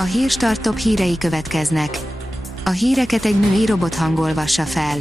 A hírstart top hírei következnek. A híreket egy női robot hangolvassa fel.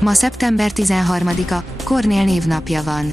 Ma szeptember 13-a, Kornél névnapja van.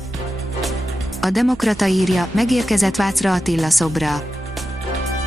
A Demokrata írja, megérkezett Vácra Attila szobra.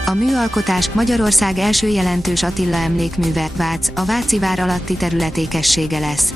A műalkotás Magyarország első jelentős Attila emlékműve, Vác, a Váci vár alatti területékessége lesz.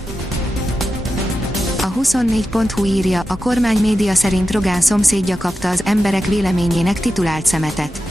A 24.hu írja, a kormány média szerint Rogán szomszédja kapta az emberek véleményének titulált szemetet.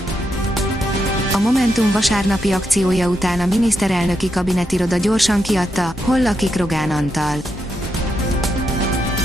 A Momentum vasárnapi akciója után a miniszterelnöki kabinetiroda gyorsan kiadta, hol lakik Rogán Antal.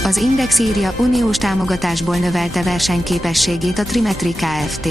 Az Index írja, uniós támogatásból növelte versenyképességét a Trimetri Kft.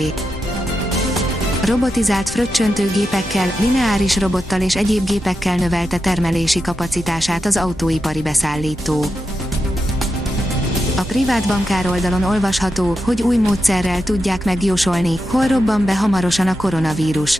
Robotizált fröccsöntőgépekkel, lineáris robottal és egyéb gépekkel növelte termelési kapacitását az autóipari beszállító. A privát bankár oldalon olvasható, hogy új módszerrel tudják megjósolni, hol robban be hamarosan a koronavírus.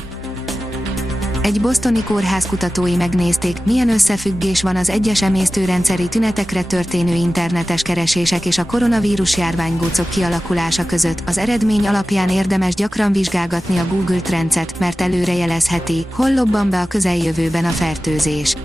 Egy bosztoni kórház kutatói megnézték, milyen összefüggés van az egyes emésztőrendszeri tünetekre történő internetes keresések és a koronavírus járványgócok kialakulása között. Az eredmény alapján érdemes gyakran vizsgálgatni a Google Trendset, mert előrejelezheti, hol lobban be a közeljövőben a fertőzés.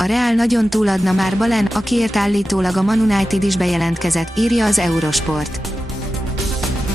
A Real nagyon túladna már Balen, akiért állítólag a Man United is bejelentkezett, írja az Eurosport.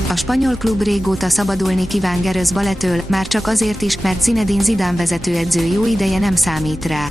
A spanyol klub régóta szabadulni kíván Gerőz Baletől, már csak azért is, mert Zinedine Zidane vezetőedző jó ideje nem számít rá.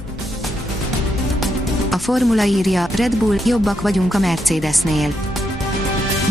A formula írja, Red Bull, jobbak vagyunk a Mercedesnél.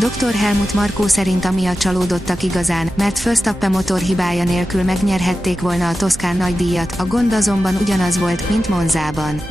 Dr. Helmut Markó szerint amiatt csalódottak igazán, mert Verstappen motor hibája nélkül megnyerhették volna a Toszkán nagydíjat, a gond azonban ugyanaz volt, mint Monzában.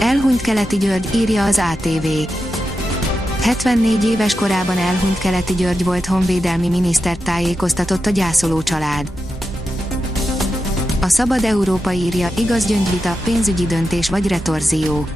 Elhunyt Keleti György, írja az ATV. 74 éves korában elhunyt Keleti György volt honvédelmi miniszter tájékoztatott a gyászoló család. A Szabad Európa írja, igaz gyöngyvita, pénzügyi döntés vagy retorzió.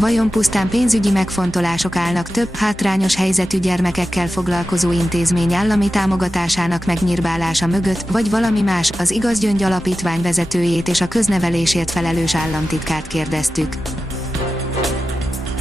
Vajon pusztán pénzügyi megfontolások állnak több hátrányos helyzetű gyermekekkel foglalkozó intézmény állami támogatásának megnyírbálása mögött, vagy valami más, az Igaz Gyöngy Alapítvány vezetőjét és a köznevelésért felelős államtitkát kérdeztük.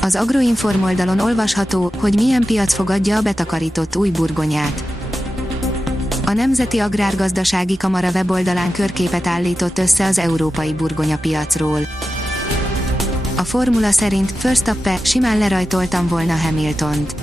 Az Agroinform oldalon olvasható, hogy milyen piac fogadja a betakarított új burgonyát. A Nemzeti Agrárgazdasági Kamara weboldalán körképet állított össze az európai burgonya piacról. A formula szerint Verstappen simán lerajtoltam volna Hamiltont.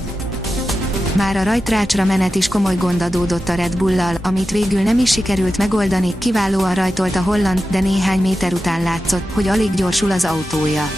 Már a rajtrácsra menet is komoly gond adódott a Red Bull-lal, amit végül nem is sikerült megoldani, kiválóan rajtolt a holland, de néhány méter után látszott, hogy alig gyorsul az autója.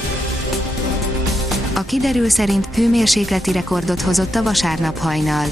A kiderül szerint hőmérsékleti rekordot hozott a vasárnap hajnal.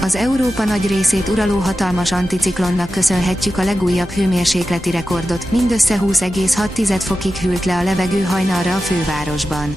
Az Európa nagy részét uraló hatalmas anticiklonnak köszönhetjük a legújabb hőmérsékleti rekordot, mindössze 20,6 fokig hűlt le a levegő hajnalra a fővárosban.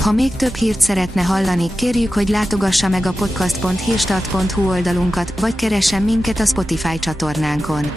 Ha még több hírt szeretne hallani, kérjük, hogy látogassa meg a podcast.hírstart.hu oldalunkat, vagy keressen minket a Spotify csatornánkon.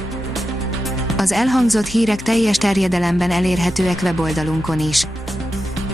Az elhangzott hírek teljes terjedelemben elérhetőek weboldalunkon is.